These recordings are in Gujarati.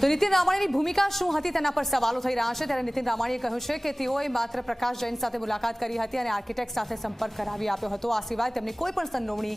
તો નીતિન રામાણીની ભૂમિકા શું હતી તેના પર સવાલો થઈ રહ્યા છે. ત્યારે નીતિન રામાણીએ કહ્યું છે કે તેઓએ માત્ર પ્રકાશ જૈન સાથે મુલાકાત કરી હતી અને આર્કિટેક્ટ સાથે સંપર્ક કરાવી આપ્યો હતો. આ સિવાય તેમની કોઈ પણ સંડોવણી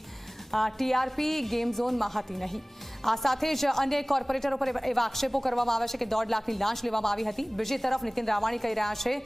ટીઆરપી ગેમ ઝોનમાં હતી નહીં. આ સાથે જ અન્ય કોર્પોરેટરો પર એવા- આક્ષેપો કરવામાં આવે છે કે દોઢ લાખની લાંચ લેવામાં આવી હતી. બીજી તરફ નીતિન રામાણી કહી રહ્યા છે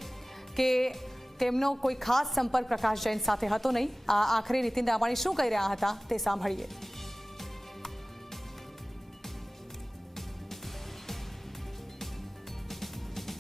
કે તેમનો કોઈ ખાસ સંપર્ક પ્રકાશ જૈન સાથે હતો નહીં. આ આખરે નીતિન રામાણી શું કહી રહ્યા હતા તે સાંભળીએ.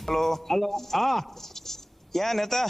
હલો. હાલો હા. ક્યાં નેતા?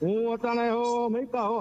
હું અતાને હો મૈકા હો.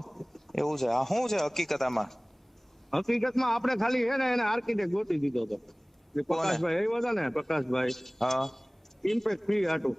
એવું છે. આ શું છે હકીકતમાં? હકીકતમાં આપણે ખાલી હે ને એને આર્કિટેક્ટ ગોતી દીધો હતો પ્રકાશભાઈ આવ્યો હતા ને પ્રકાશભાઈ. હા. ઇમ્પેક્ટ ફી હાટું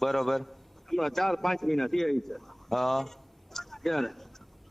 બરોબર. હમણાં ચાર પાંચ મહિના થયા છે. હા. ત્યારે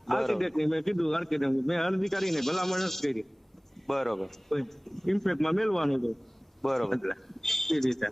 આર્કિટેક્ટની મેં કીધું આર્કિટેક્ટ મેં અરજી કરીને ભલામણ જ કરી. બરોબર. ઇમ્પેક્ટમાં મેળવાનું હતું. બરોબર. એ રીતે.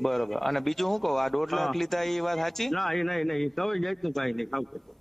બરોબર. અને બીજું શું કહું? આ દોઢ લાખ લીધા એ વાત સાચી? ના એ નહીં નહીં. કઈ જાતનું કઈ નહીં. ખાવ ખોટું.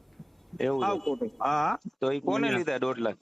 એવું ખાવ ખોટું. હા તો એ કોને લીધા દોઢ લાખ?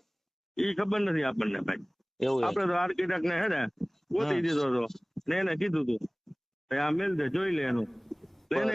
એ ખબર નથી આપણને ભાઈ. એવું. આપણે તો આર્કિટેક્ટ ને હે ને ગોતી દીધો હતો ને એને કીધું તું. આ મેલ દે જોઈ લે એનું. એને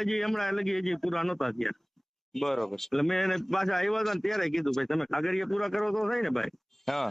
હજી હમણાં લગી હજી પૂરા નહોતા થયા. બરોબર. એટલે મેં એને પાછા આવ્યા હતા ત્યારે કીધું ભાઈ તમે કાગળિયા પૂરા કરો તો થાય ને ભાઈ. હા.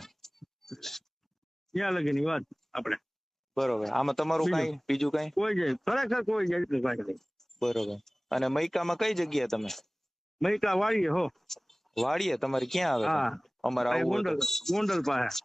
ત્યાં લગીની વાત આપણે. બરોબર. આમાં તમારું કઈ? બીજું કઈ? કોઈ જાય ખરેખર કોઈ જાય કાંઈ નહીં બરોબર. અને મૈકામાં કઈ જગ્યા તમે? મૈકા વાળીએ હો. વાળીએ તમારે ક્યાં આવે હા. અમારે ગોંડલ ગોંડલ પાસે.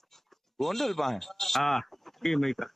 ગોંડલ પાસે? હા એ મૈકા.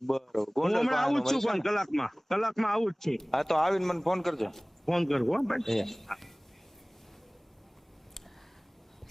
બરોબર. ગોંડલ હમણાં આવું જ છું પાસે પણ કલાકમાં. કલાકમાં આવું જ છે. હા તો આવીને મને ફોન કરજો. ફોન કરજો હો ભાઈ.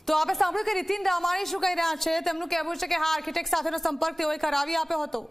તો આપણે સાંભળ્યું કે નીતિન રામાણી શું કહી રહ્યા છે? તેમનું કહેવું છે કે હા આર્કિટેક્ટ સાથેનો સંપર્ક તેઓએ કરાવી આપ્યો હતો.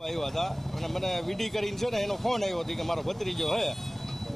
આવ્યા હતા. અને મને વીડી કરીને છે ને એનો ફોન આવ્યો હતો કે મારો ભત્રીજો હે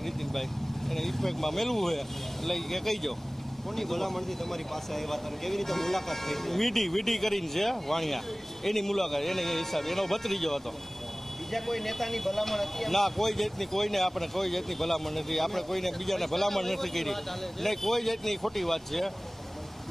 નીતિનભાઈ. એને ઇફેક્ટમાં મેળવું છે એટલે ઈ કે કહી જાઓ કોની ભલામણથી તમારી પાસે આવ્યા હતા કેવી રીતે મુલાકાત થઈ? વીડી વીડી કરીને છે વાણિયા. એની મુલાકાત એને એ હિસાબ એનો ભત્રીજો હતો. બીજા કોઈ નેતાની ભલામણ હતી ના કોઈ જાતની કોઈને આપણે કોઈ જાતની ભલામણ નથી. આપણે કોઈને બીજાને ભલામણ નથી કરી. નહીં કોઈ જાતની ખોટી વાત છે.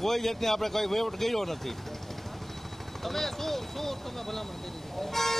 કોઈ જાતની આપણે કોઈ વહીવટ કર્યો નથી.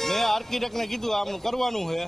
મેં આર્કિટેક્ટને કીધું આમનું કરવાનું છે.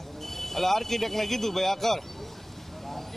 એટલે આર્કિટેક્ટને કીધું ભાઈ આ કર.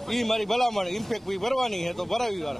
એ મારી ભલામણ ઇમ્પેક્ટ બી ભરવાની છે તો ભરાવી વાર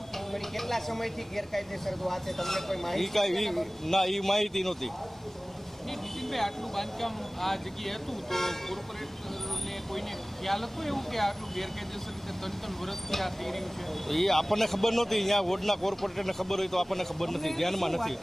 કેટલા સમયથી ગેરકાયદેસર તો આ છે? તમને કોઈ માહિતી ના ઈ માહિતી નહોતી. નીતિનભાઈ આટલું બાંધકામ આ જગ્યાએ હતું તો કોર્પોરેટરને કોઈને ખ્યાલ હતો એવું કે આટલું ગેરકાયદેસર રીતે ત્રણ ત્રણ વર્ષથી આ થઈ રહ્યું છે એ આપણને ખબર નહોતી. અહીંયા વોર્ડના કોર્પોરેટરને ખબર હોય તો આપણને ખબર નથી. ધ્યાનમાં નથી.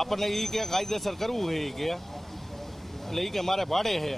આપણને એ કે કાયદેસર કરવું છે એ કે. એટલે એ કે મારે ભાડે છે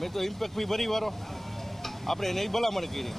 મેં તો ઇમ્પેક્ટ ફી ભરી વારો આપણે એને ભલામણ કરી.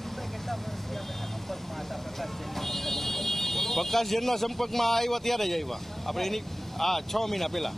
પ્રકાશ જેનના સંપર્કમાં આવ્યા ત્યારે જ આવ્યા. આપણે એની આ છ મહિના પહેલા.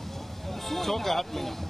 છ કે સાત મહિના.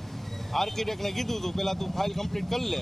આર્કિટેક્ટને કીધું હતું પહેલાં તું ફાઇલ કમ્પ્લીટ કરી લે.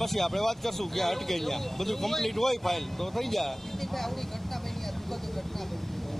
પછી આપણે વાત કરશું ક્યાં અટકે ત્યાં બધું કમ્પ્લીટ હોય ફાઇલ તો થઈ જાય.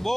બહુ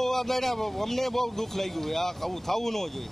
અમને બહુ દુઃખ લાગ્યું. આ આવું થવું ન જોઈએ.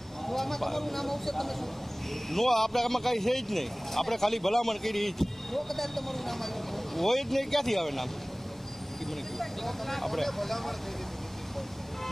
નો, આપણે આમાં કાંઈ છે જ નહીં. આપણે ખાલી ભલામણ કરી જ હોય જ નહીં, ક્યાંથી આવે નામ. આપણે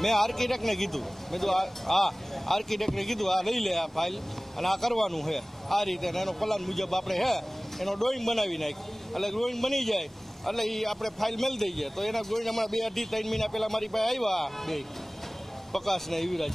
મેં આર્કિટેક્ટને કીધું. મેં કીધું હા આર્કિટેક્ટને કીધું, આ લઈ લે આ ફાઇલ અને આ કરવાનું છે આ રીતે એનો પ્લાન મુજબ આપણે હે, એનો ડ્રોઈંગ બનાવી નાખ એટલે ડ્રોઈંગ બની જાય, એટલે એ આપણે ફાઇલ મેલ દઈ જાય. તો એના ડ્રોઈંગ હમણાં બે અઢી, ત્રણ મહિના પહેલાં મારી પાસે આવ્યા બે. પ્રકાશને યુવરાજ.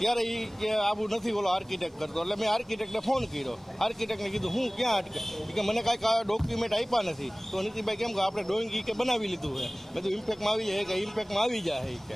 ત્યારે એ કે આવું નથી, બોલો આર્કિટેક્ટ કરતો. એટલે મેં આર્કિટેક્ટને ફોન કર્યો. આર્કિટેક્ટને કીધું, હું ક્યાં અટકે? કે, મને કાંઈક આ ડોક્યુમેન્ટ આપ્યા નથી. તો નીતિભાઈ કેમ કે આપણે ડ્રોઈંગ એ કે બનાવી લીધું છે. મેં તો ઇમ્પેક્ટમાં આવી જાય. કે ઇમ્પેક્ટમાં આવી જાય. કે,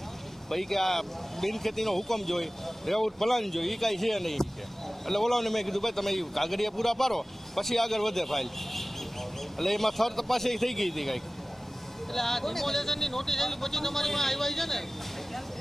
ભાઈ કે આ બિનખેતીનો હુકમ જોઈ રેવટ પ્લાન જોઈ એ કાંઈ છે નહીં. કે, એટલે ઓલાને મેં કીધું, ભાઈ તમે કાગળિયા પૂરા પાડો, પછી આગળ વધે ફાઇલ એટલે એમાં થર તપાસ થઈ ગઈ હતી કાંઈક.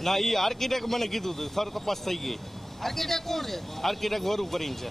ને એ આર્કિટેક્ટ મને કીધું હતું. સર તપાસ થઈ ગઈ. આર્કિટેક્ટ કોણ છે? આર્કિટેક્ટ વરુ કરીને છે.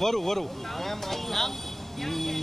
વરુ વરુ.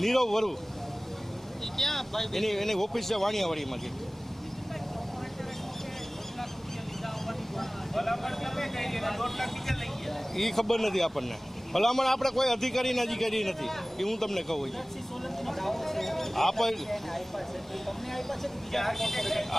નીરવ વરુ. એની એની ઓફિસ છે વાણિયાવાડીમાં કે. એ ખબર નથી આપણને. ભલામણ આપણે કોઈ અધિકારી હજી કરી નથી એ હું તમને કહું છું.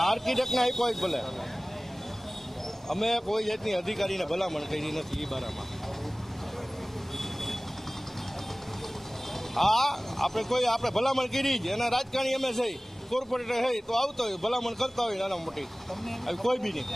આર્કિટેક્ટને આપ્યો હોય ભલે? અમે કોઈ જાતની અધિકારીને ભલામણ કરી નથી એ બારામાં. હા આપણે કોઈ આપણે ભલામણ કરી જ. એના રાજકારણી અમે છે કોર્પોરેટર છે તો આવતો હોય ભલામણ કરતા હોય નાના મોટી. કોઈ બી નહીં.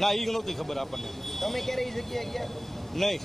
ના એ નહોતી ખબર આપણને. તમે ક્યારે એ જગ્યાએ ગયા? નહીં.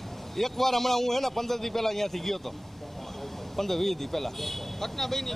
એકવાર હમણાં હું હે ને પંદર દી પહેલાં અહીંયાથી ગયો હતો પંદર વીસ દી પહેલા.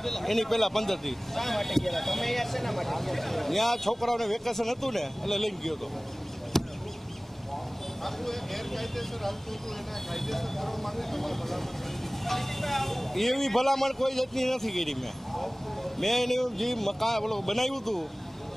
પેલા એની પહેલા પંદર દી. શા માટે ગયા તમે અહીંયા શેના માટે ગયા ત્યાં છોકરાઓને વેકેશન હતું ને એટલે લઈને ગયો હતો એવી ભલામણ કોઈ જાતની નથી કરી મેં. મેં એની જે મકાન ઓલું બનાવ્યું હતું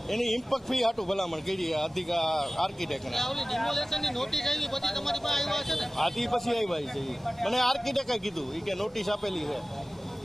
એની ઇમ્પેક્ટ ફી હાટું ભલામણ કરી અધિકાર આર્કિટેક્ટને આથી પછી આવ્યા છે મને આર્કિટેક્ટે કીધું એ કે નોટિસ આપેલી છે.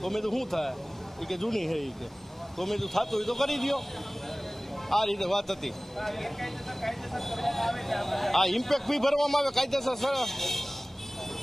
તો મેં તો શું થાય? એ કે જૂની છે એ કે. તો મેં તો થતું હોય તો કરી દો આ રીતે વાત હતી. આ ઇમ્પેક્ટ ફી ભરવામાં આવે કાયદેસર સર-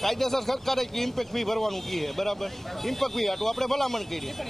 કાયદેસર સરકારે ઇમ્પેક્ટ ફી ભરવાનું કહીએ બરાબર? ઇમ્પેક્ટ ફી હાટું આપણે ભલામણ કરી એટલે.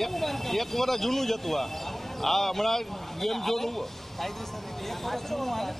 એક- વર્ષ જૂનું જ હતું આ. આ હમણાં ગેમ જોનું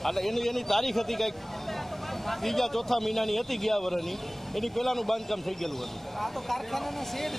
એટલે એની એની તારીખ હતી કંઈક. ત્રીજા ચોથા મહિનાની હતી ગયા વર્ષની એની પહેલાનું બાંધકામ થઈ ગયેલું હતું. શેડ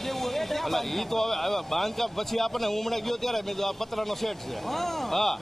એટલે એ તો હવે બાંધકામ પછી આપણને હું હમણાં ગયો ત્યારે મેં આ પતરાનો સેટ છે. હા.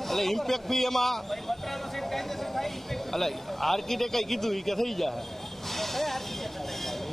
એટલે ઇમ્પેક્ટ બી એમાં એટલે આર્કિટેક્ટે કીધું એ કે થઈ જાય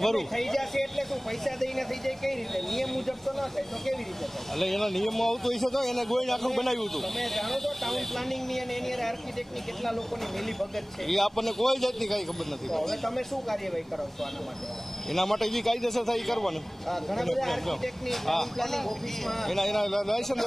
બરું થઈ જશે એટલે શું? પૈસા દઈને થઈ જાય કઈ રીતે? નિયમ મુજબ તો ન થાય તો કેવી રીતે એટલે એના નિયમમાં આવતું હશે તો એને ગોઈને આખું બનાવ્યું હતું. તમે જાણો છો ટાઉન પ્લાનિંગની અને એની આર્કિટેક્ટની કેટલા લોકોની મિલી ભગત છે? એ આપણને કોઈ જાતની કઈ ખબર નથી હવે તમે શું કાર્યવાહી કરો છો આના માટે? એના માટે જે કાયદેસર થાય એ કરવાનું. ઘણા બધા આર્કિટેક્ટની ટાઉન પ્લાનિંગ ઓફિસમાં એના એના લાયસન્સ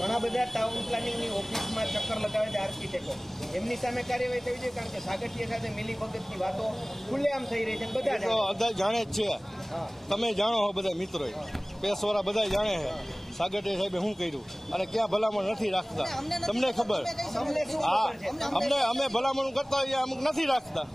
ઘણા બધા ટાઉન પ્લાનિંગની ઓફિસમાં ચક્કર લગાવે છે. આર્કિટેક્ટો. એમની સામે કાર્યવાહી થવી જોઈએ કારણ કે સાગઠિયા સાથે મિલી ભગતની વાતો ખુલ્લેઆમ થઈ રહી છે બધા જાણે. બધા જાણે જ છે. તમે જાણો હો બધા મિત્રો પેસવાળા બધા જાણે છે. સાગઠે સાહેબે શું કર્યું? અને ક્યાં ભલામણ નથી રાખતા? તમને ખબર. હા અમને અમે ભલામણ કરતા હોઈએ અમુક નથી રાખતા.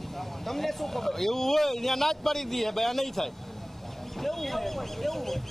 તમને શું ખબર? એવું હોય ત્યાં ના જ પાડી દઈએ ભાઈ આ નહીં થાય.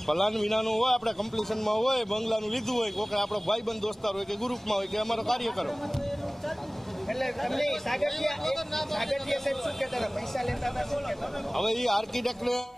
પલાન વિનાનું હોય આપણે કમ્પ્લીશનમાં હોય બંગલાનું લીધું હોય કોઈ આપણો ભાઈબંધ દોસ્તાર હોય કે ગ્રુપમાં હોય કે અમારો કાર્યકરો.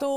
તો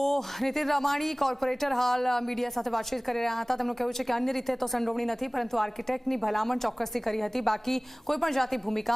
નીતિન રમાણી કોર્પોરેટર હાલ મીડિયા સાથે વાતચીત કરી રહ્યા હતા. તેમનું કહેવું છે કે અન્ય રીતે તો સંડોવણી નથી પરંતુ આર્કિટેક્ટની ભલામણ ચોક્કસથી કરી હતી. બાકી કોઈ પણ જાતિ ભૂમિકા